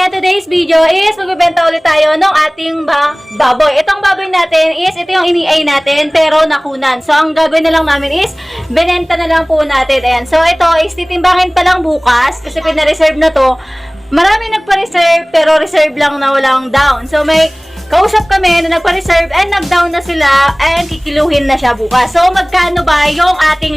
ayan, today's video is magbibenta ulit tayo ng ating ba baboy. Itong baboy natin is, ito yung ini natin, pero nakunan. So, ang gagawin na lang namin is, benenta na lang po natin. Ayan, so ito is titimbangin pa lang bukas, kasi pina-reserve na to. Marami nagpa-reserve, pero reserve lang na walang down. So, may kausap kami na nagpa-reserve and nag-down na sila and kikiluhin na siya bukas. So, magkano ba yung ating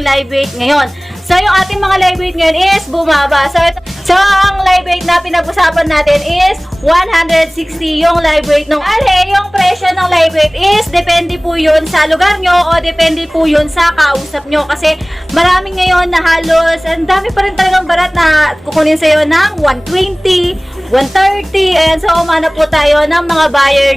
live weight ngayon? So, yung ating mga live weight ngayon is bumaba. So, ito, so ang live weight na pinag-usapan natin is 160 yung live weight ng alhe. Yung presyo ng live weight is depende po yun sa lugar nyo o depende po yun sa kausap nyo. Kasi maraming ngayon na halos, ang dami pa rin talagang barat na kukunin sa'yo ng 120, 130. And so, umana po tayo ng mga buyer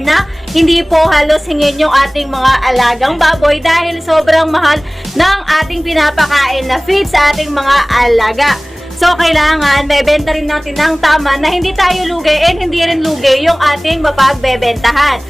na hindi po halos hingin yung ating mga alagang baboy dahil sobrang mahal ng ating pinapakain na feed sa ating mga alaga. So, kailangan bebenta rin natin ng tama na hindi tayo lugi and hindi rin lugi yung ating mapagbebentahan.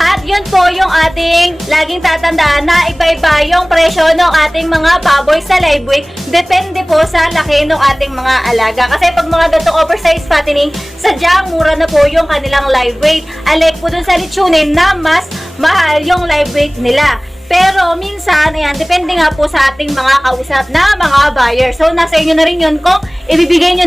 At yun po yung ating laging tatandaan na iba-iba yung presyo ng ating mga baboy sa live weight. Depende po sa laki ng ating mga alaga. Kasi pag mga gatong oversized fattening, sadyang mura na po yung kanilang live weight. Alek po dun sa lechonin na mas mahal yung live weight nila. Pero minsan, ayan, depende nga po sa ating mga kausap na mga buyer. So, nasa inyo na rin yun kung ibibigay nyo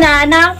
na ng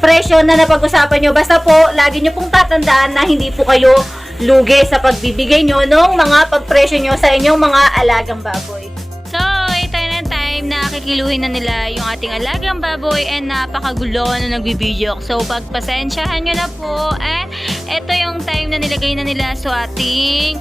presyo na napag-usapan nyo. Basta po, lagi nyo pong tatandaan na hindi po kayo lugi sa pagbibigay nyo ng mga pagpresyo nyo sa inyong mga alagang baboy. So, ito na time na kikiluhin na nila yung ating alagang baboy and napakagulo na nagbibideo. So, pagpasensyahan nyo na po. And ito yung time na nilagay na nila sa ating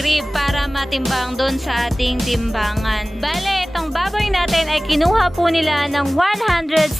crib para matimbang doon sa ating timbangan. Bale, itong baboy natin ay kinuha po nila ng 160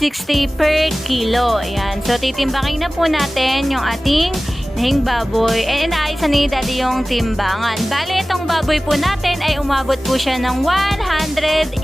per kilo. Ayan. So, titimbangin na po natin yung ating nahing baboy. And inaayos na ni Daddy yung timbangan. Bale, itong baboy po natin ay umabot po siya ng 180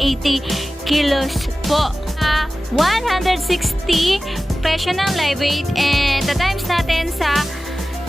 kilos po. Ah, 160 presyo ng live weight and the times natin sa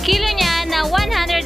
kilo niya na 180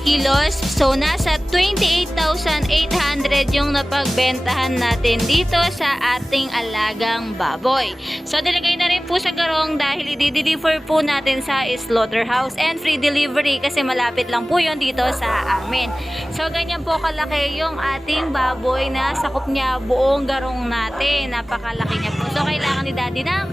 kilos. So, nasa 28,800 yung napagbentahan natin dito sa ating alagang baboy. So, nilagay na rin po sa garong dahil i-deliver po natin sa slaughterhouse and free delivery kasi malapit lang po yon dito sa amin. So, ganyan po kalaki yung ating baboy na sakop niya buong garong natin. Napakalaki niya po. So, kailangan ni daddy ng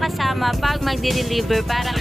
kasama pag magdi-deliver para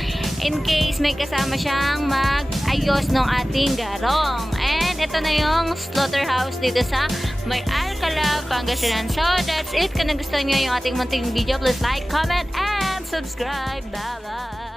in case may kasama siyang mag-ayos ng ating garong. And ito na yung slaughterhouse dito sa May Alcala, Pangasinan. So, that's it. Kung nagustuhan nyo yung ating munting video, please like, comment, and subscribe. Bye-bye!